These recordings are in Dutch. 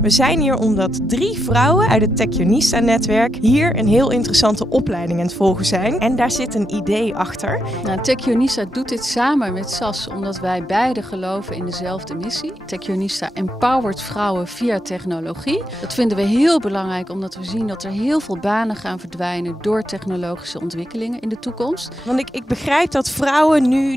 We zijn hier omdat drie vrouwen uit het Techionista-netwerk hier een heel interessante opleiding aan het volgen zijn. En daar zit een idee achter. Nou, Techionista doet dit samen met SAS omdat wij beide geloven in dezelfde missie. Techionista empowert vrouwen via technologie. Dat vinden we heel belangrijk omdat we zien dat er heel veel banen gaan verdwijnen door technologische ontwikkelingen in de toekomst. Want ik, ik begrijp dat vrouwen nu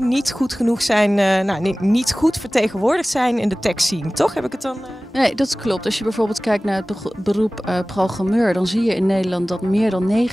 niet goed genoeg zijn, uh, nou, niet, goed vertegenwoordigd zijn in de tech scene, toch? Heb ik het dan? Uh... Nee, dat klopt. Als je bijvoorbeeld kijkt naar het beroep uh, programmeur, dan zie je in Nederland dat meer dan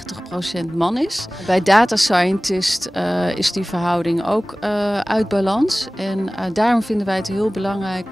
90% man is. Bij data scientist uh, is die verhouding ook uh, uit balans. En daarom vinden wij het heel belangrijk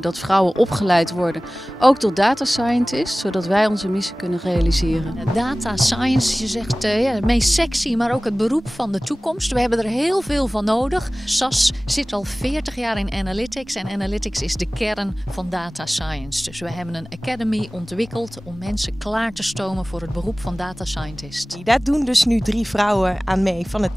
dat vrouwen opgeleid worden, ook tot data scientist, zodat wij onze missie kunnen realiseren. Data science, je zegt ja, meest sexy, maar ook het beroep van de toekomst. We hebben er heel veel van nodig. SAS zit al 40 jaar in analytics en analytics is de kern van data science. Dus we hebben een academy ontwikkeld om mensen klaar te stomen voor het beroep van data scientist. Daar doen dus nu drie vrouwen aan mee van het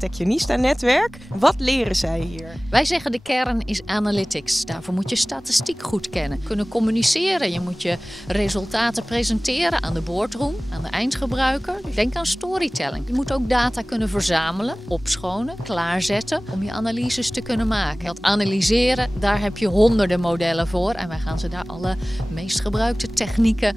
Techionista-netwerk. Wat leren zij hier? Wij zeggen de kern is analytics. Daarvoor moet je statistiek goed kennen. Kunnen communiceren. Je moet je resultaten presenteren aan de boardroom, aan de eindgebruiker. Denk aan storytelling. Je moet ook data kunnen verzamelen, opschonen, klaarzetten om je analyses te kunnen maken. Dat analyseren, daar heb je honderden modellen voor en wij gaan ze daar alle meest gebruikte technieken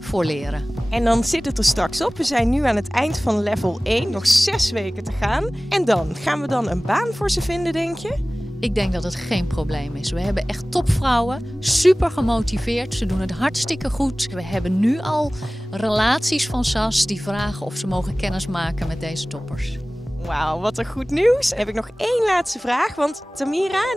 voor leren. En dan zit het er straks op. We zijn nu aan het eind van level 1, nog zes weken te gaan. En dan gaan we dan een baan voor ze vinden, denk je? Ik denk dat het geen probleem is. We hebben echt topvrouwen, super gemotiveerd. Ze doen het hartstikke goed. We hebben nu al relaties van SAS die vragen of ze mogen kennis maken met deze toppers. Wauw, wat een goed nieuws. Heb ik nog één laatste vraag. Want Tamira,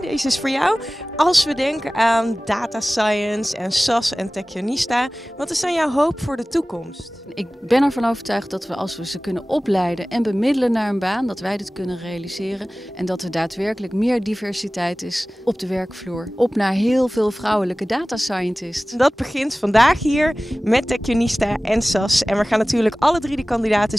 deze is voor jou. Als we denken aan data science en SAS en Techionista, wat is dan jouw hoop voor de toekomst? Ik ben ervan overtuigd dat we als we ze kunnen opleiden en bemiddelen naar een baan, dat wij dit kunnen realiseren. En dat er daadwerkelijk meer diversiteit is op de werkvloer. Op naar heel veel vrouwelijke data scientists. Dat begint vandaag hier met Techionista en SAS. En we gaan natuurlijk alle drie de kandidaten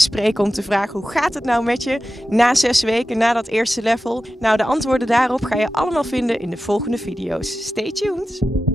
spreken om te vragen hoe gaat het nou met je? Na zes weken, na dat eerste level? Nou, de antwoorden daarop ga je allemaal vinden in de volgende video's. Stay tuned!